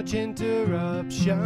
much interruptions.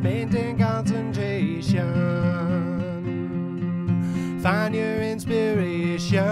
Maintain concentration. Find your inspiration.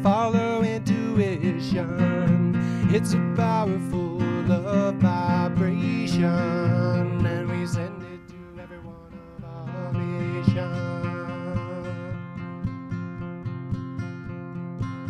Follow intuition. It's a powerful love vibration.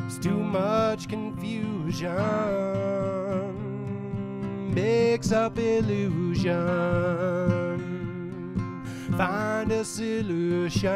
It's too much confusion. Mix up illusion. Find a solution.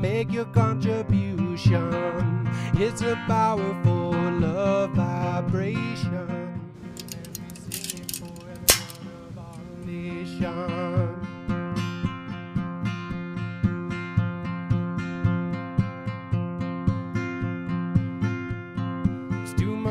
Make your contribution. It's a powerful love vibration.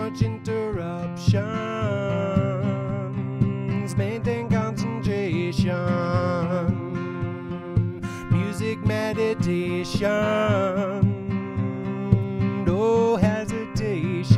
Much interruptions. Maintain concentration. Music meditation. No hesitation.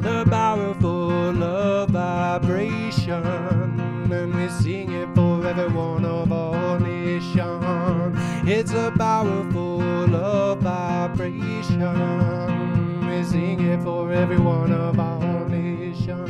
The powerful love vibration. And we sing it for every one of our nation. It's a powerful love vibration. Sing it for every one of our nation.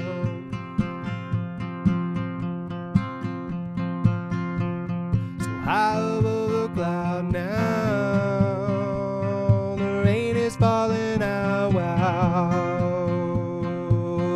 So high over the cloud now, the rain is falling out. Wow,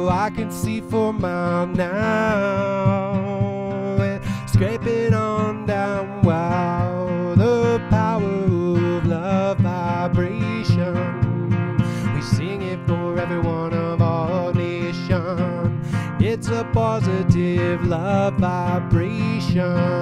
I can see for a mile now, and scraping on down. Wow, it for every one of our nation. It's a positive love vibration.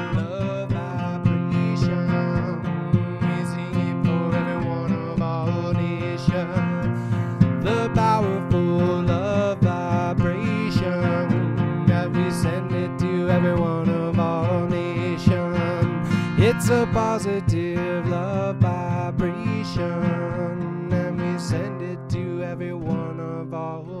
It's a positive love vibration, and we send it to every one of our.